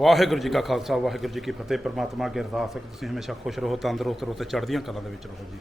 ਵਾਹਿਗੁਰੂ ਜੀ ਕਾ ਖਾਲਸਾ, ਵਾਹਿਗੁਰੂ ਜੀ ਕੀ ਫਤਿਹ। ਪ੍ਰਮਾਤਮਾ ਅੱਗੇ ਅਰਦਾਸ ਹੈ ਕਿ ਤੁਸੀਂ ਹਮੇਸ਼ਾ ਖੁਸ਼ ਰਹੋ, ਤੰਦਰੁਸਤ ਰਹੋ ਤੇ ਚੜ੍ਹਦੀਆਂ ਕਲਾਂ ਦੇ ਵਿੱਚ ਰਹੋ ਜੀ।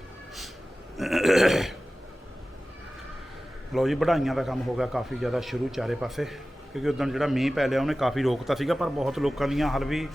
ਲਓ ਜੀ ਵਢਾਈਆਂ ਦਾ ਕੰਮ ਹੋ ਗਿਆ ਕਾਫੀ ਜ਼ਿਆਦਾ ਸ਼ੁਰੂ ਚਾਰੇ ਪਾਸੇ, ਕਿਉਂਕਿ ਉਦੋਂ ਜਿਹੜਾ ਮੀਂਹ ਪੈ ਲਿਆ ਉਹਨੇ ਕਾਫੀ ਰੋਕਤਾ ਸੀਗਾ, ਪਰ ਬਹੁਤ ਲੋਕਾਂ ਦੀਆਂ ਹਲ ਵੀ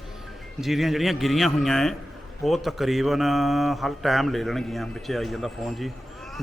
ਜੀਰੀਆਂ ਜਿਹੜੀਆਂ ਗਿਰੀਆਂ ਹੋਈਆਂ ਐ, ਉਹ ਤਕਰੀਬਨ ਹਲ ਟਾਈਮ ਲੈ ਲੈਣਗੀਆਂ। ਵਿੱਚ ਆਈ ਜਾਂਦਾ ਫੋਨ ਜੀ।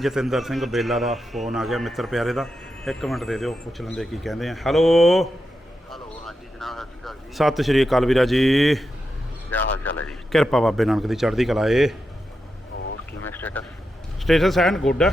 ਜਤਿੰਦਰ ਸਿੰਘ ਬੇਲਾ ਦਾ ਫੋਨ ਆ ਗਿਆ, ਮਿੱਤਰ ਪਿਆਰੇ ਦਾ। ਇੱਕ ਮਿੰਟ ਦੇ ਦਿਓ, ਪੁੱਛ ਲੈਂਦੇ ਕੀ ਕਹਿੰਦੇ ਆ। ਹੈਲੋ ਜਨਾਬ ਸਤਿ ਸ਼੍ਰੀ ਅਕਾਲ ਜੀ। ਸਤਿ ਸ਼੍ਰੀ ਅਕਾਲ ਵੀਰਾ ਜੀ। ਕੀ ਹਾਲ ਚਾਲ ਹੈ ਜੀ? ਕਿਰਪਾ ਬਾਬੇ ਨਾਨਕ ਦੀ ਚੜ੍ਹਦੀ ਕਲਾ ਏ। ਹੋਰ ਕਿਵੇਂ ਸਟੇਟਸ ਸਟੇਟਸ ਐਨ ਗੁੱਡ ਆ।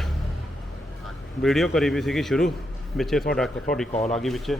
ਵੀਡੀਓ ਕਰੀ ਵੀ ਸੀਗੀ ਸ਼ੁਰੂ। ਵਿੱਚੇ ਤੁਹਾਡਾ ਤੁਹਾਡੀ ਕਾਲ ਆ ਗਈ ਵਿੱਚ।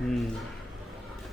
ਹੂੰ।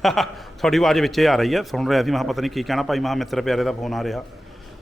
ਤੁਹਾਡੀ ਆਵਾਜ਼ ਵਿੱਚੇ ਆ ਰਹੀ ਹੈ ਸੁਣ ਰਿਹਾ ਸੀ ਮੈਂ ਪਤਾ ਨਹੀਂ ਕੀ ਕਹਿਣਾ। ਭਾਈ ਮਹਾ ਮਿੱਤਰ ਪਿਆਰੇ ਦਾ ਫੋਨ ਆ ਰਿਹਾ।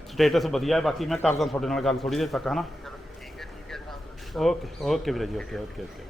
ਸਟੇਟਸ ਵਧੀਆ ਹੈ ਬਾਕੀ ਮੈਂ ਕਰਦਾ ਤੁਹਾਡੇ ਨਾਲ ਗੱਲ ਥੋੜੀ ਦੇਰ ਤੱਕ ਹਨਾ? ਚਲੋ ਠੀਕ ਹੈ ਠੀਕ ਹੈ ਜਨਾਬ। ਓਕੇ ਓਕੇ ਵੀਰੇ ਜੀ ਓਕੇ ਓਕੇ ਓਕੇ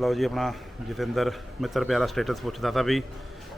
ਲਓ ਜੀ ਆਪਣਾ ਜਤਿੰਦਰ ਮਿੱਤਰ ਪਿਆਰਾ ਸਟੇਟਸ ਪੁੱਛਦਾ ਤਾਂ ਵੀ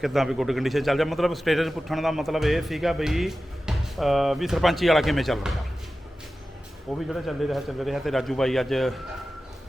ਕਿੱਦਾਂ ਵੀ ਗੁੱਡ ਕੰਡੀਸ਼ਨ ਚੱਲ ਜਾ। ਮਤਲਬ ਸਟੇਟਸ ਪੁੱਛਣ ਦਾ ਮਤਲਬ ਇਹ ਸੀਗਾ ਬਈ ਵੀ ਸਰਪੰਚੀ ਵਾਲਾ ਕਿਵੇਂ ਚੱਲ ਰਿਹਾ? ਉਹ ਵੀ ਜਿਹੜਾ ਚੱਲੇ ਰਿਹਾ ਚੱਲ ਰਿਹਾ ਤੇ ਰਾਜੂ ਬਾਈ ਅੱਜ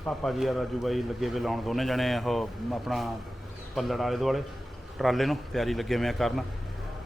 ਪਾਪਾ ਜੀ ਆ ਰਾਜੂ ਬਾਈ ਲੱਗੇ ਵੇ ਲਾਉਣ ਦੋਨੇ ਜਣੇ ਉਹ ਆਪਣਾ ਪੱਲੜ ਵਾਲੇ ਦੁਆਲੇ ਟਰਾਲੇ ਨੂੰ ਤਿਆਰੀ ਲੱਗੇ ਹੋਏ ਆ ਕਰਨ।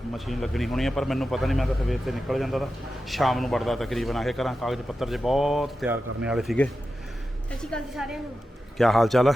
ਮਸ਼ੀਨ ਲੱਗਣੀ ਹੋਣੀ ਆ ਪਰ ਮੈਨੂੰ ਪਤਾ ਨਹੀਂ ਮੈਂ ਤਾਂ ਸਵੇਰ ਤੇ ਨਿਕਲ ਜਾਂਦਾ ਤਾਂ ਸ਼ਾਮ ਨੂੰ ਵੜਦਾ ਤਕਰੀਬਨ ਆ ਕੇ ਘਰਾਂ ਕਾਗਜ਼ ਪੱਤਰ ਜੇ ਬਹੁਤ ਤਿਆਰ ਕਰਨੇ ਵਾਲੇ ਸੀਗੇ। ਸਤਿ ਸ਼੍ਰੀ ਅਕਾਲ ਜੀ ਸਾਰਿਆਂ ਨੂੰ। ਕੀ ਹਾਲ ਚਾਲ ਹੈ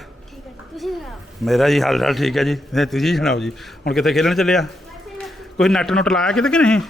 ਤੁਸੀਂ ਸੁਣਾਓ? ਮੇਰਾ ਜੀ ਹਾਲ ਚਾਲ ਠੀਕ ਹੈ ਜੀ। ਨਹੀਂ ਤੁਸੀਂ ਸੁਣਾਓ ਜੀ। ਹੁਣ ਕਿਤੇ ਖੇਲਣ ਚੱਲਿਆ ਕੋਈ ਨੈਟ ਨੁੱਟ ਲਾਇਆ ਕਿਤੇ ਕਿ ਨਹੀਂ?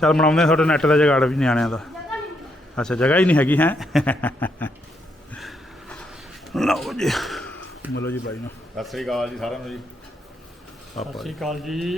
ਚੱਲ ਬਣਾਉਂਦੇ ਆ ਤੁਹਾਡੇ ਨੈਟ ਦਾ ਜਗਾੜ ਵੀ ਨਿਆਣਿਆਂ ਦਾ। ਅੱਛਾ ਜਗ੍ਹਾ ਹੀ ਨਹੀਂ ਹੈਗੀ ਹੈ? ਲਓ ਜੀ। ਮਿਲੋ ਜੀ ਬਾਈ ਨੂੰ। ਸਤਿ ਸ੍ਰੀ ਅਕਾਲ ਜੀ ਸਾਰਿਆਂ ਨੂੰ ਜੀ। ਪਾਪਾ ਸਤਿ ਜੀ ਸ਼੍ਰੀ ਅਕਾਲ ਜੀ।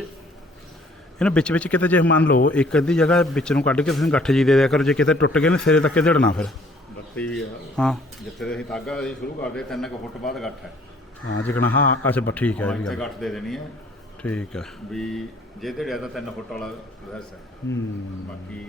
ਇਹਨਾਂ ਵਿੱਚ ਵਿੱਚ ਕਿਤੇ ਜੇ ਮੰਨ ਲਓ ਇੱਕ ਅੱਧੀ ਜਗ੍ਹਾ ਵਿੱਚ ਨੂੰ ਕੱਢ ਕੇ ਤੁਸੀਂ ਗੱਠ ਜੀ ਦੇ ਦਿਆ ਕਰੋ ਜੇ ਕਿਤੇ ਟੁੱਟ ਗਏ ਨੇ ਸਿਰੇ ਤੱਕ ਢੜਨਾ ਫਿਰ। ਬੱਤੀ ਵੀ ਆ। ਹਾਂ। ਜਿੱਥੇ ਦੇ ਅਸੀਂ ਤਾਗਾ ਅਸੀਂ ਸ਼ੁਰੂ ਕਰਦੇ ਤਿੰਨ ਕੁ ਫੁੱਟ ਬਾਅਦ ਗੱਠ ਹੈ। ਹਾਂ ਜਿਕਣਾ ਹਾਂ ਅੱਛਾ ਬਸ ਠੀਕ ਹੈ ਹਾਂ, ਇਹ ਵੀ ਇੱਥੇ ਗੱਲ। ਗੱਠ ਦੇ ਦੇਣੀ ਹੈ। ਠੀਕ ਹੈ। ਵੀ ਜੇ ਢੜਿਆ ਤਾਂ 3 ਫੁੱਟ ਵਾਲਾ ਪ੍ਰੋਸੈਸ ਹੈ। ਹੂੰ। ਬਾਕੀ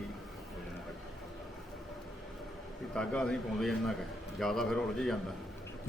ਇਹ ਤਾਗਾ ਅਸੀਂ ਪਾਉਂਦੇ ਇੰਨਾ ਕੁ ਜ਼ਿਆਦਾ ਫਿਰ ਉਲਝ ਜਾਂਦਾ।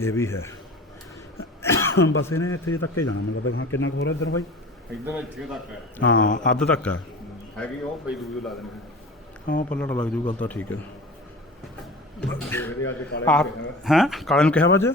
ਇਹ ਵੀ ਹੈ। ਬਸ ਇਹਨੇ ਇੱਥੇ ਤੱਕ ਹੀ ਜਾਣਾ ਮੈਨੂੰ ਲੱਗਦਾ ਹਾਂ ਕਿੰਨਾ ਕੁ ਹੋ ਰਿਹਾ ਇੱਧਰ ਬਾਈ? ਇੱਧਰ ਇੱਥੇ ਤੱਕ ਹੈ। ਹਾਂ ਅੱਧ ਤੱਕ ਹੈ। ਹੈਗੀ ਉਹ ਪਈ ਦੂਜੀ ਲਾ ਦੇਣੀ ਹਾਂ। ਪੱਲੜ ਲੱਗ ਜੂ ਗੱਲ ਤਾਂ ਠੀਕ ਹੈ। ਦੇਖਦੇ ਅੱਜ ਕਾਲੇ ਆ ਨੂੰ ਕਿਹਾ- ਹੈ ਕਾਲੇ ਨੂੰ ਕਿਹਾ ਵੱਜ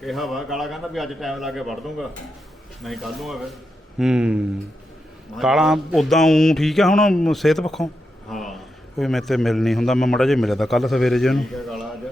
ਕਿਹਾ ਵਾ ਕਾਲਾ ਕਹਿੰਦਾ ਵੀ ਅੱਜ ਟਾਈਮ ਲਾ ਕੇ ਵੜ ਦੂੰਗਾ। ਨਹੀਂ ਕੱਲ ਨੂੰ ਆ ਫਿਰ। ਹੂੰ। ਕਾਲਾ ਉਦਾਂ ਉਂ ਠੀਕ ਹੈ ਹੁਣ ਸਿਹਤ ਪੱਖੋਂ। ਹਾਂ। ਕੋਈ ਮੇਰੇ ਤੇ ਮਿਲ ਨਹੀਂ ਹੁੰਦਾ ਮੈਂ ਮੜਾ ਜੇ ਮਿਲਿਆ ਤਾਂ ਕੱਲ ਸਵੇਰੇ ਜੇ ਨੂੰ ਠੀਕ ਹੈ ਕਾਲਾ ਅੱਜ।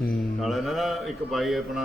ਹੂੰ। ਇੱਕ ਬਾਈ ਆਪਣਾ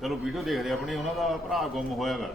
ਚਲੋ ਵੀਡੀਓ ਦੇਖਦੇ ਆਪਣੀ ਉਹਨਾਂ ਦਾ ਭਰਾ ਗੁੰਮ ਹੋਇਆ ਵਾ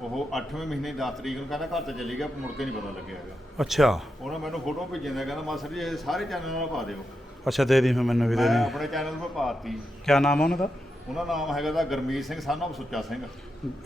ਉਹ 8ਵੇਂ ਮਹੀਨੇ ਦੀ 10 ਤਰੀਕ ਨੂੰ ਕਹਿੰਦਾ ਘਰ ਤੇ ਚਲੀ ਗਿਆ ਮੁੜ ਕੇ ਨਹੀਂ ਪਤਾ ਲੱਗਿਆ ਹੈਗਾ। ਅੱਛਾ। ਉਹਨੇ ਮੈਨੂੰ ਫੋਟੋ ਭੇਜਿਆ ਕਹਿੰਦਾ ਮਾਸਟਰ ਜੀ ਇਹ ਸਾਰੇ ਚੈਨਲ ਨਾਲ ਪਾ ਦਿਓ। ਅੱਛਾ ਦੇ ਦੀ ਫਿਰ ਮੈਨੂੰ ਵੀ ਦੇ ਮੈਂ ਦੀ ਆਪਣੇ ਚੈਨਲ 'ਤੇ ਪਾਤੀ। ਕੀ ਨਾਮ ਆ ਉਹਨਾਂ ਦਾ? ਉਹਨਾਂ ਦਾ ਨਾਮ ਹੈਗਾ ਦਾ ਗਰਮੀਤ ਸਿੰਘ ਸਾਨੋ ਸੁੱਚਾ ਸਿੰਘ।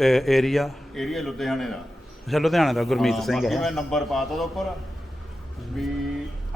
ਏਰੀਆ ਏਰੀਆ ਲੁਧਿਆਣੇ ਦਾ। ਅੱਛਾ ਲੁਧਿਆਣੇ ਦਾ ਗੁਰਮੀਤ ਸਿੰਘ ਬਾਕੀ ਹੈ। ਮੈਂ ਨੰਬਰ ਪਾਤਾ ਉਹਦੇ ਉੱਪਰ। ਵੀ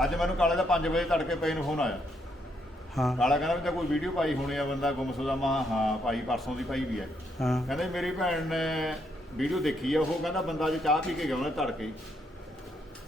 ਅੱਜ ਮੈਨੂੰ ਕਾਲੇ ਦਾ 5 ਵਜੇ ਤੜਕੇ ਪਈ ਨੂੰ ਫੋਨ ਆਇਆ। ਹਾਂ। ਕਾਲਾ ਕਹਿੰਦਾ ਵੀ ਤਾਂ ਕੋਈ ਵੀਡੀਓ ਪਾਈ ਹੋਣੀ ਆ ਬੰਦਾ ਗੁੰਮਸ਼ੁਦਾ ਮਾ ਹਾਂ ਭਾਈ ਪਰਸੋਂ ਦੀ ਪਾਈ ਵੀ ਹੈ ਹਾਂ। ਕਹਿੰਦੇ ਮੇਰੀ ਭੈਣ ਨੇ ਵੀਡੀਓ ਦੇਖੀ ਆ ਉਹ ਕਹਿੰਦਾ ਬੰਦਾ ਅੱਜ ਚਾਹ ਪੀ ਕੇ ਗਿਆ ਉਹਨੇ ਤੜਕੇ ਹੀ।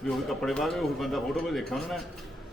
ਵੀ ਉਹ ਕੱਪੜੇ ਪਾ ਕੇ ਉਹ ਬੰਦਾ ਫੋਟੋ 'ਤੇ ਦੇਖਿਆ ਉਹਨਾਂ। ਨੇ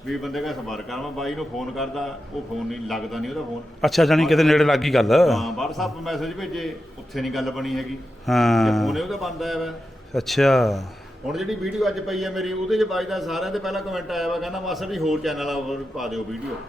ਵੀ ਬੰਦੇ ਦਾ ਸੰਪਰਕ ਕਰਨਾ ਮੈਂ ਬਾਈ ਨੂੰ ਫੋਨ ਕਰਦਾ ਉਹ ਫੋਨ ਨਹੀਂ ਲੱਗਦਾ ਨਹੀਂ ਉਹਦਾ ਫੋਨ। ਅੱਛਾ ਜਾਨੀ ਕਿਤੇ ਨੇੜੇ ਲੱਗ ਗਈ ਗੱਲ। ਹਾਂ WhatsApp ਮੈਸੇਜ ਭੇਜੇ ਉੱਥੇ ਨਹੀਂ ਗੱਲ ਬਣੀ ਹੈਗੀ। ਤੇ ਹਾਂ ਫੋਨ ਉਹਦਾ ਬੰਦ ਆਇਆ ਵਾ। ਅੱਛਾ। ਹੁਣ ਜਿਹੜੀ ਵੀਡੀਓ ਅੱਜ ਪਈ ਆ ਮੇਰੀ ਉਹਦੇ 'ਚ ਬਾਈਦਾ ਸਾਰਿਆਂ ਦੇ ਪਹਿਲਾ ਕਮੈਂਟ ਆਇਆ ਵਾ ਕਹਿੰਦਾ ਮਾਸਟਰ ਜੀ ਹੋਰ ਚੈਨਲ ਆ ਪਾ ਦਿਓ ਵੀਡੀਓ ਫਿਰ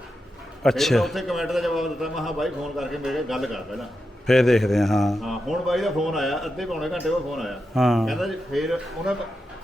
ਮੈਂ ਅੱਛਾ ਉੱਥੇ ਕਮੈਂਟ ਦਾ ਜਵਾਬ ਦਿੱਤਾ ਮੈਂ ਹਾਂ ਬਾਈ ਫੋਨ ਕਰਕੇ ਮੇਰੇ ਨਾਲ ਗੱਲ ਕਰ ਪਹਿਲਾਂ। ਫੇਰ ਦੇਖਦੇ ਹਾਂ। ਹਾਂ ਹੁਣ ਬਾਈ ਦਾ ਫੋਨ ਆਇਆ ਅੱਧੇ ਪੌਣੇ ਘੰਟੇ ਬਾਅਦ ਫੋਨ ਆਇਆ। ਹਾਂ। ਕਹਿੰਦਾ ਜੀ ਫਿਰ ਉਹਨਾਂ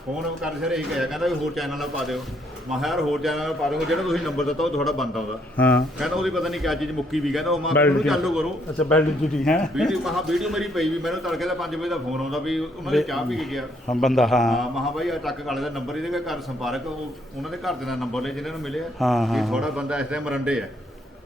ਫੋਨ ਕਰ ਸਿਰ ਇਹੀ ਕਿਹਾ ਕਹਿੰਦਾ ਵੀ ਹੋਰ ਚੈਨਲ ਨਾਲ ਪਾ ਦਿਓ। ਮੈਂ ਕਿਹਾ ਯਾਰ ਹੋਰ ਚੈਨਲ ਨਾਲ ਪਾ ਦਿਓ ਜਿਹੜਾ ਤੁਸੀਂ ਨੰਬਰ ਦਿੱਤਾ ਉਹ ਤੁਹਾਡਾ ਬੰਦ ਆਉਂਦਾ ਹਾਂ। ਕਹਿੰਦਾ ਉਹਦੀ ਪਤਾ ਨਹੀਂ ਕਿਆ ਚੀਜ਼ ਮੁੱਕੀ ਵੀ ਕਹਿੰਦਾ ਉਹ ਮੈਂ ਉਹਨੂੰ। ਚਾਲੂ ਕਰੋ। ਅੱਛਾ ਬੈਲ ਡਿਊਟੀ ਹੈ? ਵੀਡੀਓ ਮਹਾ ਵੀਡੀਓ ਮੇਰੀ ਪਈ ਵੀ ਮੈਨੂੰ ਤੜਕੇ ਦਾ 5 ਵਜੇ ਦਾ ਫੋਨ ਆਉਂਦਾ ਵੀ ਉਹਨਾਂ ਨੇ ਚਾਹ ਪੀ ਕੇ ਗਿਆ। ਹਾਂ ਬੰਦਾ ਹਾਂ। ਹਾਂ ਮਹਾ ਬਾਈ ਆ ਟੱਕ ਕਾਲੇ ਦਾ ਨੰਬਰ ਇਹਦੇ ਘਰ ਸੰਪਰਕ ਉਹ ਉਹਨਾਂ ਦੇ ਘਰ ਦੇ ਨਾਲ ਨੰਬਰ ਲੈ ਜਿਨ੍ਹਾਂ ਨੂੰ ਮਿਲਿਆ। ਹਾਂ, ਹਾਂ। ਵੀ ਥੋੜਾ ਬੰਦਾ ਇਸ ਟਾਈਮ ਮਰੰਡੇ ਹੈ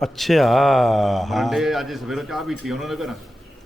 ਅੱਛਾ ਹਾਂ। ਮਰੰਡੇ ਅੱਜ ਸਵੇਰੋਂ ਚਾਹ ਪੀਤੀ ਉਹਨਾਂ ਦੇ ਘਰ।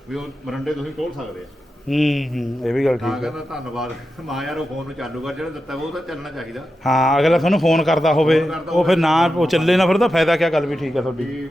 ਵੀ ਉਹ ਮਰੰਡੇ ਤੁਸੀਂ ਖੋਲ ਸਕਦੇ ਆ। ਹੂੰ ਹੂੰ ਇਹ ਵੀ ਗੱਲ ਤਾਂ ਠੀਕ ਹੈ ਕਹਿੰਦਾ ਧੰਨਵਾਦ। ਮਾ ਯਾਰ ਉਹ ਫੋਨ ਨੂੰ ਚਾਲੂ ਕਰ ਜਿਹੜਾ ਦਿੱਤਾ ਵਾ ਉਹ ਤਾਂ ਚੱਲਣਾ ਚਾਹੀਦਾ। ਹਾਂ ਅਗਲਾ ਤੁਹਾਨੂੰ ਫੋਨ ਕਰਦਾ ਹੋਵੇ ਕਰਦਾ ਉਹ ਫਿਰ ਨਾ ਉਹ ਚੱਲੇ ਨਾ ਫਿਰ ਤਾਂ ਫਾਇਦਾ ਕੀ ਗੱਲ ਵੀ ਠੀਕ ਹੈ ਤੁਹਾਡੀ। ਵੀ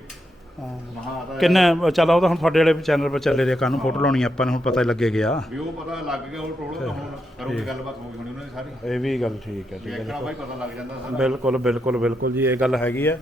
ਮਹਾ ਤਾਂ ਕਿੰਨੇ ਚੱਲ ਉਹ ਤਾਂ ਹੁਣ ਤੁਹਾਡੇ ਵਾਲੇ ਚੈਨਲ 'ਤੇ ਚੱਲੇ ਰਿਹਾ ਕਾਨੂੰ ਫੋਟੋ ਲਾਉਣੀ ਆਪਾਂ ਨੂੰ ਹੁਣ ਪਤਾ ਹੀ ਲੱਗੇ ਗਿਆ। ਵੀ ਉਹ ਪਤਾ ਲੱਗ ਗਿਆ ਉਹ ਟੋਲੋ ਤਾਂ ਹੁਣ ਕਰੋਗੇ ਗੱਲਬਾਤ ਹੋ ਗਈ ਹੋਣੀ ਉਹਨਾਂ ਦੀ ਸਾਰੀ। ਇਹ ਵੀ ਗੱਲ ਠੀਕ ਹੈ ਠੀਕ ਹੈ ਵੇਖਣਾ ਬਾਈ ਪਤਾ ਲੱਗ ਜਾਂਦਾ ਸਾਰਾ। ਬਿਲਕੁਲ ਬਿਲਕੁਲ ਬਿਲਕੁਲ ਜੀ ਇਹ ਗੱਲ ਹੈਗੀ ਆ।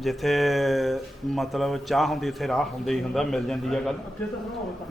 ਜਿੱਥੇ ਮਤਲਬ ਚਾਹ ਹੁੰਦੀ, ਉੱਥੇ ਰਾਹ ਹੁੰਦੇ ਹੀ ਹੁੰਦਾ, ਮਿਲ ਜਾਂਦੀ ਆ ਗੱਲ।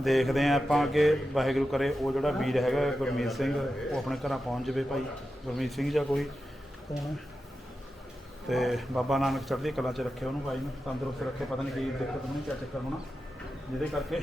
ਦੇਖਦੇ ਆ ਆਪਾਂ ਕਿ ਵਾਹਿਗੁਰੂ ਕਰੇ, ਉਹ ਜਿਹੜਾ ਵੀਰ ਹੈਗਾ ਗੁਰਮੀਤ ਸਿੰਘ, ਉਹ ਆਪਣੇ ਘਰਾਂ ਪਹੁੰਚ ਜਾਵੇ ਭਾਈ। ਗੁਰਮੀਤ ਸਿੰਘ ਜਾਂ ਕੋਈ ਕੌਣ ਤੇ ਬਾਬਾ ਨਾਨਕ ਚੜ੍ਹਦੀ ਕਲਾ 'ਚ ਰੱਖੇ ਉਹਨੂੰ ਭਾਈ ਨੂੰ, ਤੰਦਰੁਸਤ ਰੱਖੇ, ਪਤਾ ਨਹੀਂ ਕੀ ਦਿੱਕਤ ਹੋਣੀ, ਕਿਆ ਚੱਕਰ ਹੋਣਾ। ਜਿਹਦੇ ਕਰਕੇ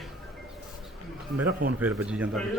ਮੇਰਾ ਫੋਨ ਫੇਰ ਵੱਜੀ ਜਾਂਦਾ ਵਿੱਚ।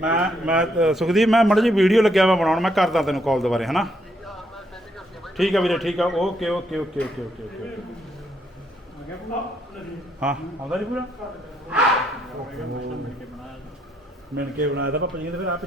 ਮੈਂ ਮੈਂ ਸੁਖਦੀਪ ਮੈਂ ਮੜ ਜੀ ਵੀਡੀਓ ਲੱਗਿਆ ਮੈਂ ਬਣਾਉਣ ਮੈਂ ਕਰਦਾ ਤੈਨੂੰ ਕਾਲ ਦੁਬਾਰੇ ਹਨਾ? ਠੀਕ ਆ ਵੀਰੇ ਠੀਕ ਆ okay okay okay okay okay okay ਹਾਂ ਆਉਂਦਾ ਨਹੀਂ ਪੂਰਾ? ਮਿਲ ਕੇ ਬਣਾਇਆ ਤਾਂ ਪਾਪਾ ਜੀ ਨੇ ਫਿਰ ਆਪ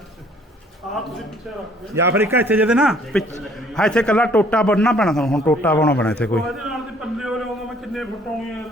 ਆ ਤੁਸੀਂ ਪਿੱਛੇ। ਰੱਖ ਜਾਂ ਫਿਰ ਇੱਕ ਇੱਥੇ ਜਿਹਦੇ ਨਾ ਹਾਂ ਇੱਥੇ ਕੱਲਾ ਟੋਟਾ ਬਣਨਾ ਪੈਣਾ ਤੁਹਾਨੂੰ ਹੁਣ ਟੋਟਾ ਬਣਾਉਣਾ ਪੈਣਾ ਇੱਥੇ ਕੋਈ। ਇਹਦੇ ਨਾਲ ਦੇ ਪੱਲੇ ਵਾਲੇ ਆਉਂਦਾ ਮੈਂ ਕਿੰਨੇ ਫੁੱਟ ਆਉਣੀ ਯਾਰ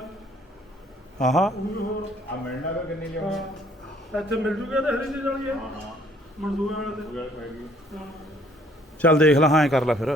ਆਹਾ। ਉਹ ਵੀ ਹੋਰ। ਆ ਮਿਲਣਾ ਤਾਂ ਕਿੰਨੀ ਲਿਆ ਹਾਂ। ਇੱਥੇ ਮਿਲ ਜੂਗਾ ਤੇ ਹਰੀ ਦੀ ਜਾਲੀ ਹੈ ਮਨਜ਼ੂਰ ਵਾਲੇ ਤੇ ਹਾਂ। ਚੱਲ ਦੇਖ ਲੈ ਹਾਂ ਐ ਕਰ ਲੈ ਫਿਰ।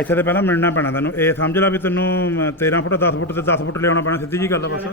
ਇੱਥੇ ਤੇ ਪਹਿਲਾਂ ਮਿਲਣਾ ਪੈਣਾ ਤੈਨੂੰ। ਇਹ ਸਮਝ ਲੈ ਵੀ ਤੈਨੂੰ ਅਮ, 13 ਫੁੱਟ 10 ਫੁੱਟ ਤੇ 10 ਫੁੱਟ ਲਿਆਉਣਾ ਪੈਣਾ ਸਿੱਧੀ ਜੀ ਗੱਲ ਆ ਬਸ।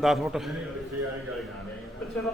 10 ਫੁੱਟ। ਪਿੱਛੇ ਦਾ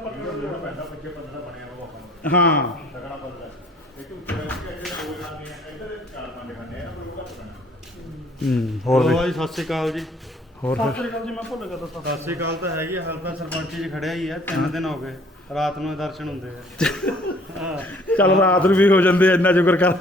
ਹਾਂ। ਹੂੰ, ਹੋਰ ਜੀ ਸਤਿ ਸ਼੍ਰੀ ਅਕਾਲ ਜੀ। ਹੋਰ ਸਤਿ ਸ੍ਰੀ ਅਕਾਲ ਜੀ ਮੈਂ ਭੁੱਲ ਗਿਆ ਦੱਸਾਂ ਸਤਿ ਸ਼੍ਰੀ ਅਕਾਲ ਤਾਂ ਹੈਗੀ ਆ ਹਾਲ ਤਾਂ ਸਰਪੰਚੀ 'ਚ ਖੜਿਆ ਹੀ ਆ ਤਿੰਨ ਦਿਨ ਹੋ ਗਏ ਰਾਤ ਨੂੰ ਦਰਸ਼ਨ ਹੁੰਦੇ ਆ। ਚੱਲ ਰਾਤ ਨੂੰ ਵੀ ਹੋ ਜਾਂਦੇ ਆ, ਇੰਨਾ ਸ਼ੁਕਰ ਕਰ।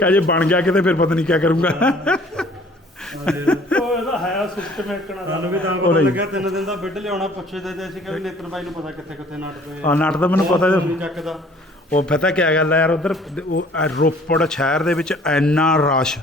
ਕਹ ਜੇ ਬਣ ਗਿਆ ਕਿਤੇ ਫਿਰ ਪਤਾ ਨਹੀਂ ਕੀ ਕਰੂੰਗਾ। ਉਹ ਇਹਦਾ ਹੈ ਸਿਸਟਮ ਇੱਕਣਾ ਸਾਨੂੰ ਵੀ ਤਾਂ ਪਤਾ। ਲੱਗਿਆ ਤਿੰਨ ਦਿਨ ਦਾ ਬਿੱਡ ਲਿਆਉਣਾ ਪੁੱਛਦੇ ਤੇ ਅਸੀਂ ਕਿਹਾ ਵੀ ਨੇਤਰ ਬਾਈ ਨੂੰ ਪਤਾ ਕਿੱਥੇ ਕਿੱਥੇ ਨੱਟ ਪਏ ਆ। ਨੱਟ ਤਾਂ ਮੈਨੂੰ ਪਤਾ ਨਹੀਂ ਚੱਕਦਾ ਉਹ ਪਤਾ ਕੀ ਗੱਲ ਹੈ ਯਾਰ ਉਧਰ ਉਹ ਇਹ ਰੋਪੜ ਸ਼ਹਿਰ ਦੇ ਵਿੱਚ ਇੰਨਾ ਰਸ਼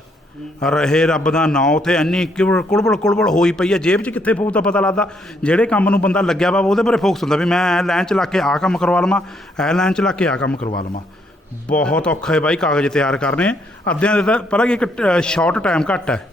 ਰਹੇ ਰੱਬ ਦਾ ਨਾਂ ਉਥੇ ਇੰਨੀ ਕੁੜਬੜ ਕੁੜਬੜ ਹੋਈ ਪਈ ਹੈ। ਜੇਬ 'ਚ ਕਿੱਥੇ ਫੋਕਸ ਤਾਂ ਪਤਾ ਲੱਗਦਾ? ਜਿਹੜੇ ਕੰਮ ਨੂੰ ਬੰਦਾ ਲੱਗਿਆ ਵਾ, ਉਹਦੇ ਬਾਰੇ ਫੋਕਸ ਹੁੰਦਾ ਵੀ ਮੈਂ ਇਹ ਲਾਈਨ 'ਚ ਲਾ ਕੇ ਆਹ ਕੰਮ ਕਰਵਾ ਲਵਾਂ ਇਹ ਲਾਈਨ 'ਚ ਲਾ ਕੇ ਆਹ ਕੰਮ ਕਰਵਾ ਲਵਾਂ। ਬਹੁਤ ਔਖਾ ਹੈ ਬਾਈ ਕਾਗਜ਼ ਤਿਆਰ ਕਰਨੇ। ਅੱਧਿਆਂ ਦੇ ਤਾਂ ਪਤਾ ਕੀ ਇੱਕ ਸ਼ਾਰਟ ਟਾਈਮ ਘੱਟ ਹੈ।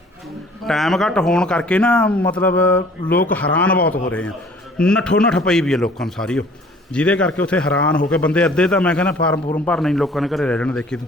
ਟਾਈਮ ਘੱਟ ਹੋਣ ਕਰਕੇ ਨਾ ਮਤਲਬ ਲੋਕ ਹੈਰਾਨ ਬਹੁਤ ਹੋ ਰਹੇ ਆ। ਨਠੋ ਨਠ ਪਈ ਵੀ ਹੈ ਲੋਕਾਂ ਨੂੰ ਸਾਰੀ ਉਹ। ਜਿਹਦੇ ਕਰਕੇ ਉੱਥੇ ਹੈਰਾਨ ਹੋ ਕੇ ਬੰਦੇ ਅੱਧੇ ਤਾਂ ਮੈਂ ਕਹਿੰਦਾ ਫਾਰਮ ਫੂਰਮ ਭਰਨਾ ਹੀ ਲੋਕਾਂ ਨੇ ਘਰੇ ਰਹਿ ਜਾਣਾ ਦੇਖੀ ਤੂੰ।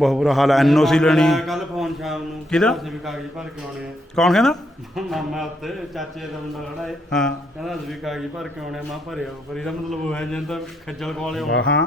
ਬਹੁਤ ਬੁਰਾ ਹਾਲ ਹੈ ਐਨਓਸੀ ਲੈਣੀ। ਕੱਲ ਫੋਨ ਸ਼ਾਮ ਨੂੰ। ਕਿਹਦਾ? ਅਸੀਂ ਵੀ ਕਾਗਜ਼ ਭਰ ਕੇ ਆਉਣੇ ਕੌਣ ਕਹਿੰਦਾ? ਆ ਮਾਮਾ ਉੱਤੇ ਚਾਚੇ ਦਾ ਮੁੰਡਾ ਖੜਾ ਏ। ਹਾਂ। ਕਹਿੰਦਾ ਅਸੀਂ ਵੀ ਕਾਗਜ਼ ਭਰ ਕੇ ਆਉਣੇ ਆ ਮੈਂ ਭਰਿਆ ਪਰ ਇਹਦਾ ਮਤਲਬ ਉਹ ਹੈ ਜਿੰਦਾ ਖੱਜਲ ਕੋਲੇ ਵਾਹ, ਹਾਂ।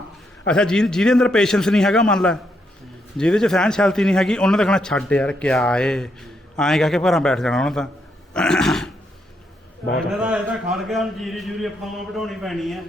ਅੱਛਾ ਜਿਹਦੇ ਜਿਹਦੇ ਅੰਦਰ ਪੇਸ਼ੈਂਸ ਨਹੀਂ ਹੈਗਾ ਮੰਨ ਲੈ। ਜਿਹਦੇ 'ਚ ਸਹਿਨਸ਼ੀਲਤਾ ਨਹੀਂ ਹੈਗੀ ਉਹਨੇ ਤਾਂ ਕਹਣਾ ਛੱਡ ਯਾਰ ਕਿਆ ਏ। ਐਂ ਕਹਿ ਕੇ ਭਰਾਂ ਬੈਠ ਜਾਣਾ ਉਹਨੇ ਤਾਂ। ਬਹੁਤ ਇਹਦਾ ਤਾਂ ਇਹਦਾ ਖੜ ਗਿਆ ਹੁਣ ਜੀਰੀ ਜੂਰੀ ਆਪਾਂ ਨੂੰ ਵਢਾਉਣੀ ਪੈਣੀ ਆ।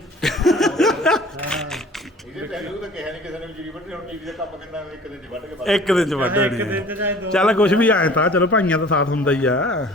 ਇਹਦੇ ਤੈਨੂੰ ਤਾਂ ਕਿਹਾ ਨਹੀਂ ਕਿਸੇ ਨੇ ਵੀ ਜੀਰੀ ਵੱਢੀ ਹੁਣ ਜੀਰੀ ਦਾ ਕੰਮ ਕਿੰਨਾ ਇੱਕ ਦਿਨ ਚ ਵੱਢ ਕੇ ਬਾਅਦ ਇੱਕ ਦਿਨ 'ਚ ਵੱਢ ਇੱਕ ਹੋਣੀ ਦਿਨ ਹੈ ਤੇ ਚਾਹੇ ਦੋ ਚੱਲ ਕੁਝ ਵੀ ਆਏ ਤਾਂ ਚਲੋ ਭਾਈਆਂ ਦਾ ਸਾਥ ਹੁੰਦਾ ਹੀ ਆ।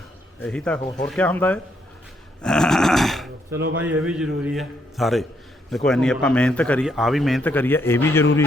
ਇਹੀ ਤਾਂ ਹੋ- ਹੋਰ ਕੀ ਹੁੰਦਾ ਏ? ਚਲੋ ਭਾਈ ਇਹ ਵੀ ਜ਼ਰੂਰੀ ਹੈ ਸਾਰੇ। ਦੇਖੋ ਇੰਨੀ ਆਪਾਂ ਮਿਹਨਤ ਕਰੀਏ ਆ ਵੀ ਮਿਹਨਤ ਕਰੀਏ ਇਹ ਵੀ ਜ਼ਰੂਰੀ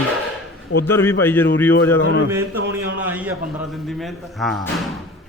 ਉਧਰ ਵੀ ਭਾਈ ਜ਼ਰੂਰੀ ਹੋ ਜਦ ਹੁਣ ਹੁਣ ਮਿਹਨਤ ਹੋਣੀ ਹੁਣ ਆਹੀ ਆ 15 ਦਿਨ ਦੀ ਮਿਹਨਤ। ਹਾਂ।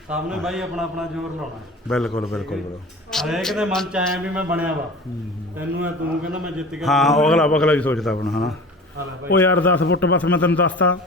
ਸਭ ਨੇ ਭਾਈ ਆਪਣਾ ਆਪਣਾ ਜ਼ੋਰ ਲਾਉਣਾ। ਬਿਲਕੁਲ ਬਿਲਕੁਲ ਬਿਲਕੁਲ। ਹਰੇਕ ਦੇ ਮਨ ਚ ਆਇਆ ਵੀ ਮੈਂ ਬਣਿਆ ਵਾ। ਤੈਨੂੰ ਐ ਤੂੰ ਕਹਿੰਦਾ ਮੈਂ ਜਿੱਤ ਗਿਆ। ਹਾਂ ਉਹ ਅਗਲਾ ਅਗਲਾ ਵੀ ਸੋਚਦਾ ਆਪਣਾ ਹਨਾ। ਉਹ ਯਾਰ 10 ਫੁੱਟ ਬਸ ਮੈਂ ਤੈਨੂੰ ਦੱਸਤਾ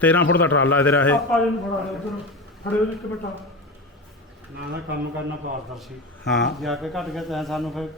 13 ਫੁੱਟ ਦਾ ਟਰਾਲਾ ਹੈ ਤੇਰਾ ਇਹ। ਆਪਾਂ ਜੀ ਨੂੰ ਫੜਾ ਲਿਆ ਉਧਰ ਹੋ ਜੀ ਇੱਕ ਮਿੰਟ। ਨਾ ਨਾ ਕੰਮ ਕਰਨਾ ਪਾਰਦਰਸ਼ੀ। ਹਾਂ। ਜਾ ਕੇ ਘਟ ਗਿਆ ਤਾਂ ਸਾਨੂੰ ਫਿਰ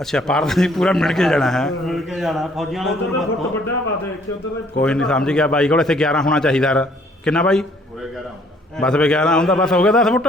ਅੱਛਾ ਪਾਰਦ ਨਹੀਂ ਪੂਰਾ ਮਿਲ ਕੇ ਜਾਣਾ ਹੈ। ਮਿਲ ਕੇ ਜਾਣਾ ਫੌਜੀਆਂ ਵਾਲੇ ਉਧਰ ਫੁੱਟ ਵੱਡਾ ਵਾ ਦੇਖ ਕੇ ਉਧਰ ਕੋਈ ਨਹੀਂ ਸਮਝ ਗਿਆ ਬਾਈ ਕੋਲ ਇੱਥੇ 11 ਹੋਣਾ ਚਾਹੀਦਾ ਯਾਰ। ਕਿੰਨਾ ਬਾਈ? ਪੂਰੇ 11 ਹੁੰਦਾ ਬਸ ਵੀ 11 ਹੁੰਦਾ ਬਸ ਹੋ ਗਿਆ 10 ਫੁੱਟ।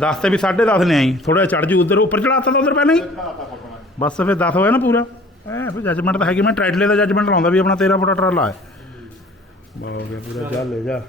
10 ਤੇ ਵੀ 10.5 ਨੇ ਆਈ। ਥੋੜਾ ਚੜ ਜੂ ਉਧਰ ਉੱਪਰ ਚੜਾਤਾ ਤਾਂ ਉਧਰ ਪਹਿਲਾਂ ਹੀ। ਬਸ ਫਿਰ 10 ਹੋਇਆ ਨਾ ਪੂਰਾ। ਐ ਫਿਰ ਜੱਜਮੈਂਟ ਤਾਂ ਹੈਗੀ ਮੈਂ ਟ੍ਰੈਡਲੇ ਦਾ ਜੱਜਮੈਂਟ ਲਾਉਂਦਾ ਵੀ ਆਪਣਾ 13 ਫੁੱਟ ਟਰਾਲਾ ਹੈ। ਬਾ ਹੋ ਗਿਆ ਪੂਰਾ ਜਾ ਲੈ ਜਾ।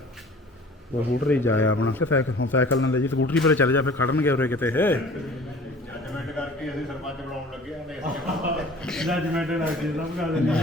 ਉਹ ਸਕੂਟਰ ਹੀ ਜਾਇਆ ਆਪਣਾ। ਕਿ ਸਾਈਕਲ ਹੁਣ ਸਾਈਕਲ ਨਾਲ ਲੈ ਜੀ ਸਕੂਟਰੀ ਪਰ ਚੱਲ ਜਾ ਫਿਰ ਖੜਨਗੇ ਉਰੇ ਕਿਤੇ। ਇਹ ਜੱਜਮੈਂਟ ਕਰਕੇ ਅਸੀਂ ਸਰਪੰਚ ਬਣਾਉਣ ਲੱਗੇ ਆ ਨੇ ਅਸੀਂ ਜੱਜਮੈਂਟ ਲੱਗ ਗਈ ਸਭ ਗੱਲ ਨਹੀਂ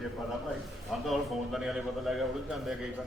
ਜੇ ਪਤਾ ਭਾਈ। ਹਾਂ ਤਾਂ ਹੁਣ ਫੋਨ ਦਾ ਨਹੀਂ ਹਲੇ ਪਤਾ ਲੱਗਾ ਉਹ ਜਾਂਦੇ ਕਈ ਵਾਰ।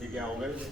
ਵੀ ਕੀ ਹੋ ਗਿਆ ਜੀ।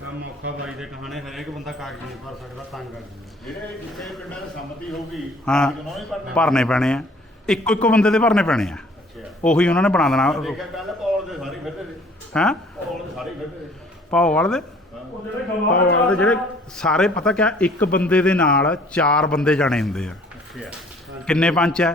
ਕੰਮ ਔਖਾ ਬਾਈ ਦੇ ਕਹਾਣੇ ਹਰੇਕ ਬੰਦਾ ਕਾਗਜ਼ ਨਹੀਂ ਭਰ ਸਕਦਾ ਤੰਗ ਆ ਜੀ ਜਿਹੜੇ ਜਿੱਥੇ ਪਿੰਡਾਂ 'ਚ ਸੰਮਤੀ ਹੋਊਗੀ ਹਾਂ। ਜਦੋਂ ਨਹੀਂ ਪੜਨੇ ਭਰਨੇ ਪੈਣੇ ਆ। ਇੱਕੋ ਇੱਕੋ ਬੰਦੇ ਦੇ ਭਰਨੇ ਪੈਣੇ ਆ। ਅੱਛਾ। ਉਹੀ ਉਹਨਾਂ ਨੇ ਬਣਾ ਦੇਣਾ। ਦੇਖਿਆ ਕੱਲ ਪੌਲ ਦੇ ਸਾਰੇ ਫਿਰਦੇ ਨੇ ਹੈ? ਪੌਲ ਦੇ ਸਾਰੇ ਫਿਰਦੇ ਨੇ ਪਾਓ ਵਾਲੇ ਦੇ? ਪਾਓ ਗਵਾਹ ਵਾਲੇ ਦੇ ਜਿਹੜੇ ਸਾਰੇ ਪਤਾ ਕਿਆ ਇੱਕ ਬੰਦੇ ਦੇ ਨਾਲ ਚਾਰ ਬੰਦੇ ਜਾਣੇ ਹੁੰਦੇ ਆ। ਅੱਛਾ। ਕਿੰਨੇ ਪੰਚ ਹੈ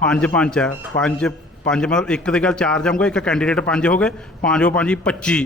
ਪੰਜ। ਪੰਚ ਹੈ ਪੰਜ ਪੰਜ ਮਤਲਬ ਇੱਕ ਦੇ ਗੱਲ ਚਾਰ ਜਾਊਗਾ ਇੱਕ ਕੈਂਡੀਡੇਟ ਪੰਜ ਹੋ ਗਏ ਪੰਜੋ ਪੰਜੀ 25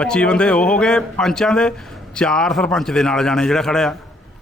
25 ਬੰਦੇ ਉਹ ਹੋ ਗਏ ਪੰਚਾਂ ਦੇ ਚਾਰ ਸਰਪੰਚ ਦੇ ਨਾਲ ਜਾਣੇ ਜਿਹੜਾ ਖੜਿਆ।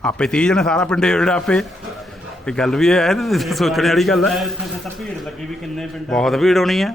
ਆਪੇ 30 ਜਣੇ ਸਾਰਾ ਪਿੰਡ ਜਿਹੜਾ ਆਪੇ। ਇਹ ਗੱਲ ਵੀ ਇਹ ਹੈ ਤੇ ਸੋਚਣ ਵਾਲੀ ਗੱਲ ਹੈ ਇੱਥੇ ਤਾਂ ਭੀੜ ਲੱਗੀ ਵੀ ਕਿੰਨੇ ਪਿੰਡ ਬਹੁਤ ਭੀੜ ਹੋਣੀ ਹੈ।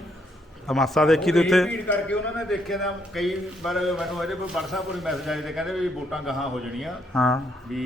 ਤਮਾਸਾ ਦੇਖੀ ਤੇ ਉੱਥੇ ਭੀੜ ਕਰਕੇ ਉਹਨਾਂ ਨੇ ਦੇਖਿਆ ਤਾਂ ਕਈ ਵਾਰ ਮੈਨੂੰ ਇਹਦੇ ਕੋਈ WhatsApp ਉੱਤੇ ਮੈਸੇਜ ਆਏ ਤੇ ਕਹਿੰਦੇ ਵੀ ਵੋਟਾਂ ਗਾਹਾਂ ਹੋ ਜਾਣੀਆਂ। ਹਾਂ। ਵੀ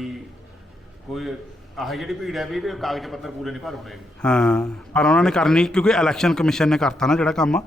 ਕੋਈ ਆਹ ਜਿਹੜੀ ਭੀੜ ਹੈ ਵੀ ਇਹਦੇ ਕਾਗਜ਼ ਪੱਤਰ ਪੂਰੇ ਨਹੀਂ ਭਰ ਹੋਣੇ ਹਾਂ ਪਰ ਉਹਨਾਂ ਨੇ ਕਰਨੀ ਕਿਉਂਕਿ ਇਲੈਕਸ਼ਨ ਕਮਿਸ਼ਨ ਨੇ ਕਰਤਾ ਨਾ ਜਿਹੜਾ ਕੰਮ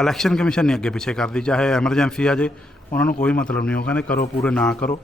ਇਲੈਕਸ਼ਨ ਕਮਿਸ਼ਨ ਨਹੀਂ ਅੱਗੇ ਪਿੱਛੇ ਕਰਦੀ ਚਾਹੇ ਐਮਰਜੈਂਸੀ ਆ ਜੇ ਉਹਨਾਂ ਨੂੰ ਕੋਈ ਮਤਲਬ ਨਹੀਂ ਉਹ ਕਹਿੰਦੇ ਕਰੋ ਪੂਰੇ ਨਾ ਕਰੋ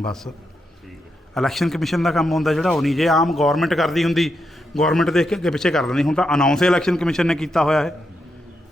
ਬਸ। ਇਲੈਕਸ਼ਨ ਕਮਿਸ਼ਨ ਦਾ ਕੰਮ ਹੁੰਦਾ ਜਿਹੜਾ ਉਹ ਨਹੀਂ ਜੇ ਆਮ ਗਵਰਨਮੈਂਟ ਕਰਦੀ ਹੁੰਦੀ ਗਵਰਨਮੈਂਟ ਦੇਖ ਕੇ ਅੱਗੇ ਪਿੱਛੇ ਕਰ ਦਿੰਦੀ ਹੁਣ ਤਾਂ ਅਨਾਉਂਸ ਇਲੈਕਸ਼ਨ ਕਮਿਸ਼ਨ ਨੇ ਕੀਤਾ ਹੋਇਆ ਹੈ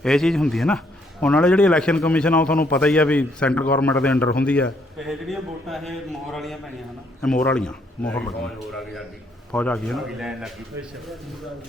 ਇਹ ਚੀਜ਼ ਹੁੰਦੀ ਹੈ ਨਾ। ਹੁਣ ਵਾਲੇ ਜਿਹੜੀ ਇਲੈਕਸ਼ਨ ਕਮਿਸ਼ਨ ਆ ਉਹ ਤੁਹਾਨੂੰ ਪਤਾ ਹੀ ਆ ਵੀ ਸੈਂਟਰ ਗਵਰਨਮੈਂਟ ਦੇ ਅੰਡਰ ਹੁੰਦੀ ਆ। ਇਹ ਜਿਹੜੀਆਂ ਵੋਟਾਂ ਇਹ ਮੋਹਰ ਵਾਲੀਆਂ ਪੈਣੀਆਂ ਹਨ? ਇਹ ਮੋਹਰ ਵਾਲੀਆਂ ਮੋਹਰ ਲੱਗੀਆਂ ਹੋਰ ਆ ਗਈ ਸਾਡੀ। ਫੌਜ ਆ ਗਈ ਹੈ ਨਾ। ਅਗੀ ਲੈਣ ਲੱਗੀ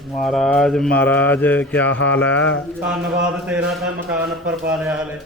ਮਹਾਰਾਜ ਮਹਾਰਾਜ ਕੀ ਹਾਲ ਹੈ? ਧੰਨਵਾਦ ਤੇਰਾ ਤਾਂ ਮਕਾਨ ਉੱਪਰ ਪਾ ਲਿਆ ਹਲੇ।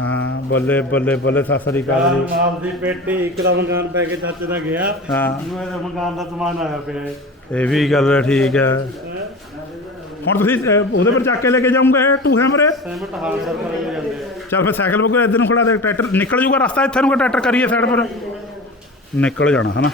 ਹਾਂ ਬੱਲੇ ਬੱਲੇ ਬੱਲੇ ਸਤਿ ਸ੍ਰੀ ਅਕਾਲ ਜੀ। ਮਾਲ ਦੀ ਪੇਟੀ ਇੱਕ ਦਾ ਮਕਾਨ ਪੈ ਕੇ ਚਾਚੇ ਦਾ ਗਿਆ। ਹਾਂ। ਨੂੰ ਇਹਦਾ ਮਕਾਨ ਦਾ ਸਮਾਨ ਆਇਆ ਪਿਆ ਹੈ ਇਹ ਵੀ ਗੱਲ ਠੀਕ ਹੈ। ਹੁਣ ਤੁਸੀਂ ਅਹ, ਉਹਦੇ ਪਰ ਚੱਕ ਕੇ ਲੈ ਕੇ ਜਾਓਗੇ ਟੂਹੇ ਮਰੇ ਸਹਿਮਤ ਹਾਲ ਸਰ ਕਰ ਜਾਂਦੇ ਆ। ਚੱਲ ਫਿਰ ਸਾਈਕਲ ਬੁੱਕ ਇੱਧਰ ਨੂੰ ਖੜਾ ਦੇ ਟਰੈਕਟਰ ਨਿਕਲ ਜੂਗਾ ਰਸਤਾ ਇੱਥੇ ਨੂੰ ਕਿ ਟਰੈਕਟਰ ਕਰੀਏ ਸਾਈਡ ਪਰ? ਨਿਕਲ ਜਾਣਾ ਹਨਾ?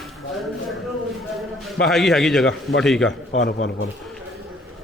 ਬਾ ਹੈਗੀ ਹੈਗੀ ਜਗ੍ਹਾ ਬਾ ਠੀਕ ਆ। ਪਾ ਲਓ ਪਾ ਲਓ ਪਾ ਲਓ।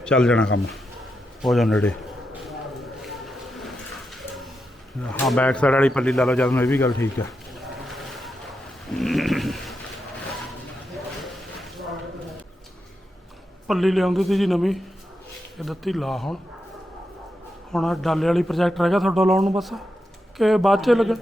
ਚੱਲ ਜਾਣਾ ਕੰਮ। ਹੋ ਜਾ ਨੇੜੇ। ਹਾਂ ਬੈਕ ਸਾਈਡ ਵਾਲੀ ਪੱਲੀ ਲਾ ਲਓ ਜਦ ਨੂੰ ਇਹ ਵੀ ਗੱਲ ਠੀਕ ਆ। ਪੱਲੀ ਲਿਆਉਂਦੀ ਸੀ ਜੀ ਨਵੀਂ। ਇਹ ਦਿੱਤੀ ਲਾ ਹੁਣ। ਹੁਣ ਆਹ ਡਾਲੇ ਵਾਲੀ ਪ੍ਰੋਜੈਕਟ ਰਹਿ ਗਿਆ ਤੁਹਾਡਾ ਲਾਉਣ ਨੂੰ ਬਸ। ਕਿ ਬਾਅਦ ਚ ਲੱਗਣ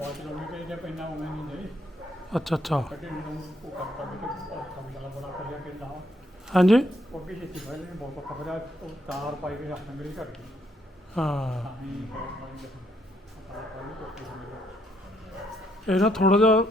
ਅੱਛਾ ਅੱਛਾ। ਹਾਂਜੀ। ਹਾਂ। ਇਹ ਨਾ ਥੋੜਾ ਜਿਹਾ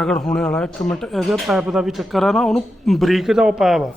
ਰਗੜ ਹੋਣੇ ਵਾਲਾ ਇੱਕ ਮਿੰਟ। ਇਹਦੇ ਪਾਈਪ ਦਾ ਵੀ ਚੱਕਰ ਆ ਨਾ ਉਹਨੂੰ ਬਰੀਕ ਦਾ ਉਹ ਪਾਇਪ ਆ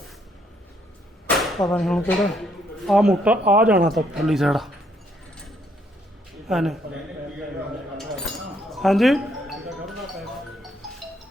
ਪਤਾ ਨਹੀਂ ਹੁਣ ਕਿਹੜਾ। ਆ ਮੋਟਾ ਆ ਜਾਣਾ ਤਾਂ ਥੱਲੀ ਸਾਈਡ ਐਨੇ ਹਾਂਜੀ।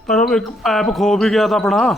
ਪਰ ਇੱਕ ਐਪ ਖੋ ਵੀ ਗਿਆ ਤਾਂ ਆਪਣਾ।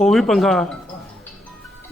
ਉਹ ਵੀ ਪੰਗਾ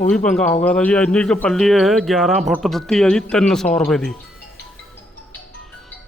ਉਹ ਵੀ ਪੰਗਾ ਹੋ ਗਿਆ ਤਾਂ ਜੀ, ਇੰਨੀ ਕੁ ਪੱਲੀ ਇਹ 11 ਫੁੱਟ ਦਿੱਤੀ ਹੈ ਜੀ 300 ਰੁਪਏ ਦੀ।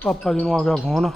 ਪਾਪਾ ਜੀ ਨੂੰ ਆ ਗਿਆ ਫੋਨ।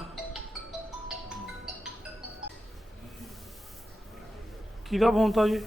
ਕਿਹਦਾ ਫੋਨ ਤਾਂ ਜੀ?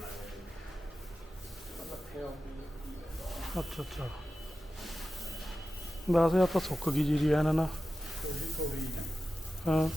ਅੱਛਾ ਅੱਛਾ। ਵੈਸੇ ਆ ਤਾਂ ਸੁੱਕ ਗਈ ਜੀਰੀ ਐ ਨਾ ਨਾ ਹਾਂ।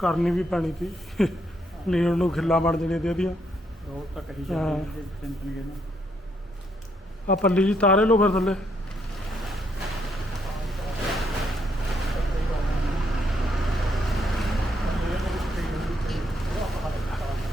ਕਰਨੀ ਵੀ ਪੈਣੀ ਤੀ ਨੀਰ ਨੂੰ ਖਿੱਲਾ ਬਣ ਜਣੇ ਤੇ ਇਹਦੀਆਂ ਆ ਪੱਲੀ ਜੀ ਤਾਰੇ ਲੋ ਫਿਰ ਥੱਲੇ।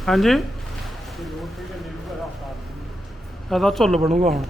ਹਾਂਜੀ? ਇਹਦਾ ਝੁੱਲ ਬਣੂਗਾ ਹੁਣ।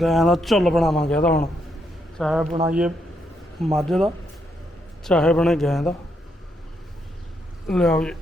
ਗਾਂ ਦਾ ਝੁੱਲ ਬਣਾਵਾਂਗੇ ਇਹਦਾ ਹੁਣ। ਚਾਹੇ ਬਣਾਈਏ ਮੱਝ ਦਾ। ਚਾਹੇ ਬਣੇ ਗਾਂ ਦਾ। ਲਿਆਓ ਜੀ।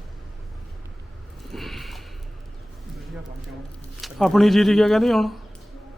ਆਪਣੀ ਜੀਰੀ ਕਿਆ ਕਹਿੰਦੀ ਹੁਣ?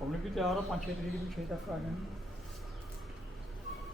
ਪਬਲਿਕ ਵੀ ਤਿਆਰ ਆ 5-6 ਤਰੀਕ ਨੂੰ 6 ਤੱਕ ਆ ਜਾਣੀ।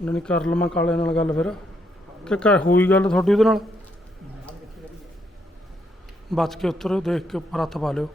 ਨਹੀਂ ਕਰ ਲਵਾਂ ਕਾਲੇ ਨਾਲ ਗੱਲ ਫਿਰ। ਕਿ ਘਰ ਹੋਈ ਗੱਲ ਤੁਹਾਡੀ ਉਹਦੇ ਨਾਲ? ਬਚ ਕੇ ਉਤਰੋ ਦੇਖ ਕੇ ਉੱਪਰ ਹੱਥ ਪਾ ਲਿਓ।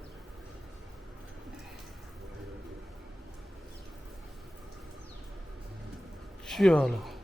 ਚਲੋ।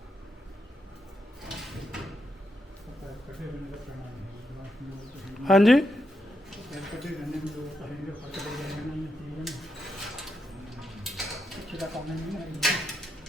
ਹਾਂਜੀ।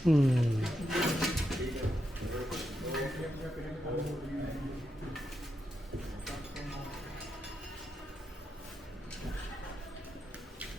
ਹੂੰ।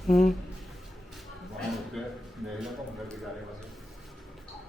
ਹੂੰ। ਦੇਖ ਲੈ ਘੁੰਮ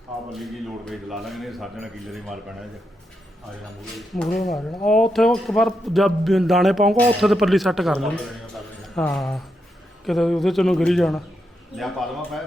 ਆ ਬੱਲੀ ਦੀ ਲੋਡ ਵੇਚ ਲਾ ਲਾਂਗੇ ਨੇ ਸਾਡੇ ਕਿੱਲੇ ਦੀ ਮਾਰ ਪੈਣਾ ਇਹ ਆ ਮੂਰੇ ਮਾਰ ਜਾਣਾ ਉਹ ਉੱਥੇ ਇੱਕ ਵਾਰ ਜਦ ਦਾਣੇ ਪਾਉਂਗਾ ਉੱਥੇ ਤੇ ਪੱਲੀ ਸੈੱਟ ਕਰ ਲੈਣੀ। ਹਾਂ। ਕਿਤੇ ਉਹਦੇ ਚ ਨੂੰ ਗਿਰੀ ਜਾਣਾ। ਲਿਆ ਪਾ ਲਵਾਂ ਪੈ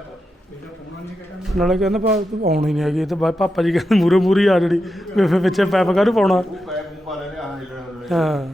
ਨਾਲੇ ਕਹਿੰਦਾ ਪਾ ਆਉਣੀ ਨਹੀਂ ਹੈਗੀ ਤਾਂ ਬਾ- ਪਾਪਾ ਜੀ ਕਹਿੰਦੇ ਮੂਰੇ ਮੂਰੇ ਆ ਜਿਹੜੀ। ਵੀ ਫਿਰ ਪਿੱਛੇ ਪੈਪ ਕਾਹਨੂੰ ਪਾਉਣਾ? ਉਹ ਪੈ ਮੂੰਹ ਪਾ ਲੈਣੇ ਆ ਹਿੱਲਣ ਹਾਂ।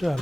ਚੱਲ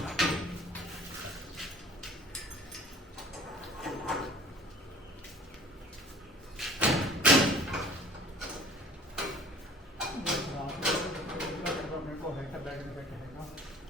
ਮੇਰੇ ਕੋਲ ਹੈ ਤਾਂ ਬੈਗ ਦੇ ਵਿੱਚ ਹੈਗਾ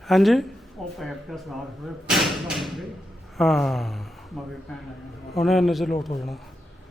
ਹਾਂਜੀ। ਉਹ ਪੈਪ ਦਾ ਸਵਾਲ ਹੋਏ ਬਣਾਉਣਗੇ ਹਾਂ। ਮਗਰ ਪੈਣ ਲੱਗੇ ਉਹਨੇ ਇੰਨੇ ਚ ਲੋਟ ਹੋ ਜਾਣਾ।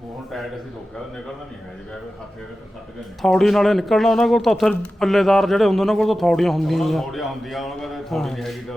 ਹੁਣ ਟਾਇਰ ਅਸੀਂ ਰੋਕਿਆ ਉਹ ਨਿਕਲਣਾ ਨਹੀਂ ਹੈ ਜੀ ਬੈਗ ਹੱਥ ਦੇ ਸੱਟ ਗਏ ਨੇ ਥੌੜੀ ਨਾਲੇ ਨਿਕਲਣਾ ਉਹਨਾਂ ਕੋਲ ਤਾਂ ਉੱਥੇ ਪੱਲੇਦਾਰ ਜਿਹੜੇ ਹੁੰਦੇ ਉਹਨਾਂ ਕੋਲ ਤਾਂ ਥੌੜੀਆਂ ਹੁੰਦੀਆਂ ਹੀ ਆ। ਥੋੜੀਆਂ ਹੁੰਦੀਆਂ ਉਹਨਾਂ ਕੋਲ ਥੋੜੀ ਨਹੀਂ ਹੈਗੀ ਤਾਂ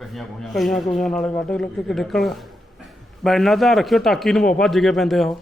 ਕਹੀਆਂ ਕੋਹੀਆਂ। ਕਈਆਂ ਕਈਆਂ ਨਾਲੇ ਕੱਢ ਕੇ ਕਿ ਨਿਕਲ। ਬੈ ਇੰਨਾ ਧਿਆਨ ਰੱਖਿਓ ਟਾਕੀ ਨੂੰ ਬਹੁਤ ਭੱਜ ਕੇ ਪੈਂਦੇ ਆ ਉਹ।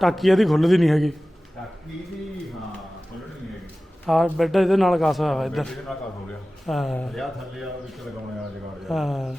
ਟਾਕੀ ਇਹਦੀ ਖੁੱਲਦੀ ਨਹੀਂ ਹੈਗੀ। ਟਾਕੀ ਦੀ ਹਾਂ ਖੁੱਲਣੀ ਨਹੀਂ ਹੈਗੀ। ਆ ਬੈੱਡ ਇਹਦੇ ਨਾਲ ਕਾਸ ਹੋਇਆ ਵਾ ਇੱਧਰ। ਇਹਦੇ ਨਾਲ ਕਾਸ ਹੋ ਗਿਆ। ਹਾਂ। ਲਿਆ ਥੱਲੇ ਆ ਵਿੱਚ ਲਗਾਉਣੇ ਆ ਜਗਾੜ ਜਾ ਹਾਂ।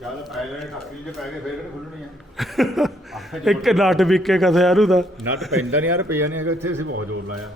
ਜਦ ਪੈ ਜਾਣੇ ਟਾਕੀ 'ਚ ਪੈ ਗਏ ਫੇਰ ਕਿਹੜੇ ਖੁੱਲਣੀ ਆ? ਇੱਕ ਨਟ ਵਿਕੇ ਕਸੇ ਆਰੂ ਦਾ ਨਟ ਪੈਂਦਾ ਨਹੀਂ ਯਾਰ ਪਿਆ ਨਹੀਂ ਹੈਗਾ ਇੱਥੇ ਅਸੀਂ ਬਹੁਤ ਜ਼ੋਰ ਲਾਇਆ।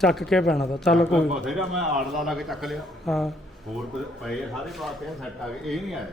ਚੱਕ ਕੇ ਪੈਣਾ ਤਾਂ ਚੱਲ ਕੋਈ। ਬਥੇਰਾ ਮੈਂ ਆੜਦਾ ਲਾ ਕੇ ਚੱਕ ਲਿਆ। ਹਾਂ। ਹੋਰ ਕੁਝ ਪਏ ਸਾਰੇ ਪਾਤੇ ਸੈੱਟ ਆ ਗਏ ਇਹ ਨਹੀਂ ਆਏ।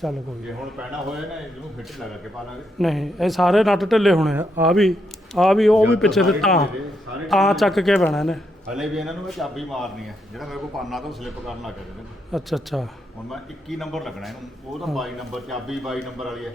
ਚੱਲ ਕੋਈ। ਜੇ ਹੁਣ ਪੈਣਾ ਹੋਇਆ ਨਾ ਇਹਨੂੰ ਫਿੱਟ ਲਗਾ ਕੇ ਪਾ ਲਾਂਗੇ। ਨਹੀਂ ਇਹ ਸਾਰੇ ਨਟ ਢਿੱਲੇ ਹੋਣੇ ਆ ਆ ਵੀ ਆ ਵੀ ਉਹ ਵੀ ਪਿੱਛੇ ਤੇ ਤਾਂ ਤਾਂ ਚੱਕ ਕੇ ਪੈਣਾ ਇਹਨੇ। ਹਲੇ ਵੀ ਇਹਨਾਂ ਨੂੰ ਮੈਂ ਚਾਬੀ ਮਾਰਨੀ ਹੈ ਜਿਹੜਾ ਮੇਰੇ ਕੋਲ ਪਾਨਾ ਤੋਂ ਸਲਿੱਪ ਕਰਨ ਲੱਗ ਨੇ। ਅੱਛਾ ਅੱਛਾ। ਹੁਣ ਮੈਂ 21 ਨੰਬਰ ਲੱਗਣਾ ਇਹਨੂੰ ਉਹ ਤਾਂ 22 ਨੰਬਰ ਚਾਬੀ 22 ਨੰਬਰ ਵਾਲੀ ਹੈ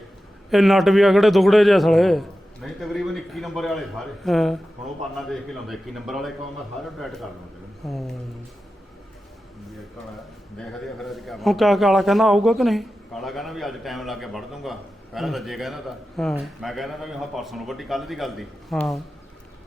ਇਹ ਨਟ ਵੀ ਅਗੜੇ ਦੁਗੜੇ ਜਿਹੇ ਸਲੇ? ਨਹੀਂ ਤਕਰੀਬਨ 21 ਨੰਬਰ ਵਾਲੇ ਸਾਰੇ। ਹਾਂ। ਹੁਣ ਉਹ ਪਾਨਾ ਦੇਖ ਕੇ ਲਾਉਂਦਾ 21 ਨੰਬਰ ਵਾਲੇ ਕੋਲ ਮੈਂ ਸਾਰੇ ਟਾਈਟ ਕਰ ਲਵਾਂਗਾ ਹਾਂ। ਇਹ ਕਾਲਾ ਦੇਖਦੇ ਆ ਫਿਰ ਅੱਜ ਕਿਆ ਹੁਣ ਕਿਆ ਕਾਲਾ ਕਹਿੰਦਾ ਆਊਗਾ ਕਿ ਨਹੀਂ? ਕਾਲਾ ਕਹਿੰਦਾ ਵੀ ਅੱਜ ਟਾਈਮ ਲਾ ਕੇ ਵੜ ਦੂੰਗਾ ਕਹਿੰਦਾ ਰੱਜੇ ਕਹਿੰਦਾ ਤਾਂ। ਹਾਂ। ਮੈਂ ਕਹਿੰਦਾ ਤਾਂ ਵੀ ਹਾਂ ਪਰਸੋਂ ਨੂੰ ਵੱਡੀ ਕੱਲ ਦੀ ਗੱਲ ਦੀ। ਹਾਂ।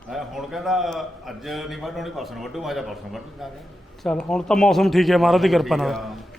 ਹੈਂ, ਹੁਣ ਕਹਿੰਦਾ ਅੱਜ ਨਹੀਂ ਵੱਢਣੀ ਪਰਸੋਂ ਵੱਢੂ ਮੈਂ ਜਾਂ ਪਰਸੋਂ ਵੱਢ ਦਾਂਗੇ ਚੱਲ ਹੁਣ ਤਾਂ ਮੌਸਮ ਠੀਕ ਹੈ ਮਹਾਰਾਜ ਦੀ ਕਿਰਪਾ ਨਾਲ।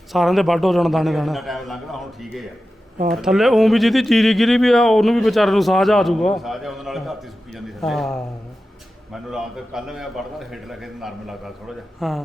ਸਾਰਿਆਂ ਦੇ ਵੱਢ ਹੋ ਜਾਣ ਦਾਣੇ ਦਾਣੇ। ਟਾਈਮ ਲੰਘਦਾ ਹੁਣ ਠੀਕ ਹੈ ਹਾਂ ਥੱਲੇ ਉਹ ਵੀ ਜਿਹਦੀ ਚੀਰੀ ਗਿਰੀ ਵੀ ਆ ਉਹਨੂੰ ਵੀ ਵਿਚਾਰੇ ਨੂੰ ਸਾਹ ਆ ਜਾਊਗਾ ਸਾਜਾ ਉਹਦੇ ਨਾਲ ਧਰਤੀ ਸੁੱਕੀ ਜਾਂਦੀ ਥੱਲੇ। ਹਾਂ। ਮੈਨੂੰ ਰਾਤ ਕੱਲ ਮੈਂ ਵੜਦਾ ਹੈਡ ਰੱਖੇ ਤੇ ਨਰਮ ਲੱਗਦਾ ਥੋੜਾ ਜਿਹਾ। ਹਾਂ।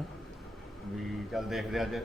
ਵੀ ਚੱਲ ਦੇਖਦੇ ਅੱਜ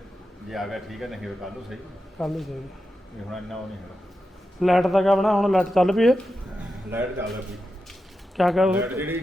ਜੇ ਆ ਗਿਆ ਠੀਕ ਹੈ ਨਹੀਂ ਹੋਵੇ ਕੱਲ ਨੂੰ ਸਹੀ। ਕੱਲ ਹੀ ਸਹੀ। ਵੀ ਹੁਣ ਇੰਨਾ ਉਹ ਨਹੀਂ ਹੈਗਾ। ਲਾਈਟ ਦਾ ਕਿਆ ਬਣਾ ਹੁਣ ਲਾਈਟ ਚੱਲ ਪਈ ਹੈ। ਲਾਈਟ ਚੱਲਦਾ ਪਈ। ਕਿਆ ਲਾਈਟ ਜਿਹੜੀ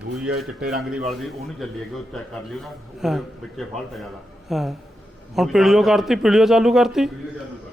ਦੂਈ ਹੈ ਚਿੱਟੇ ਰੰਗ ਦੀ ਬਲਦੀ ਉਹ ਨਹੀਂ ਚੱਲੀ ਹੈਗੀ ਉਹ ਚੈੱਕ ਕਰ ਲਿਓ ਨਾ ਹਾਂ। ਉਹਦੇ ਵਿੱਚੇ ਫਾਲਟ ਹੈਗਾ ਦਾ। ਹਾਂ। ਹੁਣ ਪੀਲੀਓ ਕਰਤੀ ਪੀਲੀਓ ਚਾਲੂ ਕਰਤੀ? ਵੀਡੀਓ ਚਾਲੂ ਕਰ।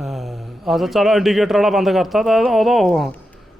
ਹਾਂ। ਆ ਤਾਂ ਚਲ ਇੰਡੀਕੇਟਰ ਵਾਲਾ ਬੰਦ ਕਰਤਾ ਤਾਂ ਉਹਦਾ ਉਹ ਹਾਂ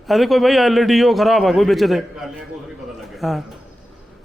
ਇਹਦੇ ਕੋਈ ਬਈ ਐਲਈਡੀ ਉਹ ਖਰਾਬ ਆ ਕੋਈ ਵਿੱਚ ਦੇ। ਚੈੱਕ ਕਰ ਲਿਆ ਕੁਝ ਨਹੀਂ ਪਤਾ ਲੱਗਿਆ। ਹਾਂ।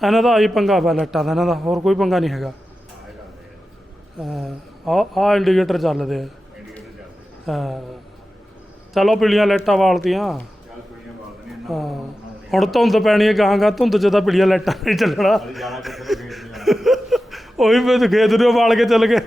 ਇਹਨਾਂ ਦਾ ਆਹੀ ਪੰਗਾ ਪਿਆ ਲਾਈਟਾਂ ਦਾ ਇਹਨਾਂ ਦਾ ਹੋਰ ਕੋਈ ਪੰਗਾ ਨਹੀਂ ਹੈਗਾ। ਹਾਂ। ਆ ਆ ਇੰਡੀਕੇਟਰ ਚੱਲਦੇ ਆ। ਇੰਡੀਕੇਟਰ ਚੱਲਦੇ ਹਾਂ। ਚਲੋ ਪੀਲੀਆਂ ਲਾਈਟਾਂ ਵਾਲਤੀਆਂ ਚੱਲ ਪਈਆਂ ਬਾਤ ਨਹੀਂ ਹਾਂ, ਹੁਣ ਧੁੰਦ ਪੈਣੀ ਹੈ ਕਹਾਂਗਾ ਧੁੰਦ 'ਚ ਤਾਂ ਪੀਲੀਆਂ ਲਾਈਟਾਂ ਨਹੀਂ ਚੱਲਣਾ। ਉਹੀ ਫਿਰ ਖੇਤ ਨੂੰ ਵਾਲ ਕੇ ਚੱਲ ਗਏ।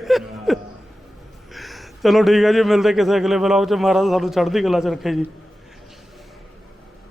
ਚਲੋ ਠੀਕ ਹੈ ਜੀ, ਮਿਲਦੇ ਕਿਸੇ ਅਗਲੇ ਬਲੌਗ 'ਚ। ਮਹਾਰਾਜ ਸਾਨੂੰ ਚੜ੍ਹਦੀ ਕਲਾ 'ਚ ਰੱਖੇ ਜੀ।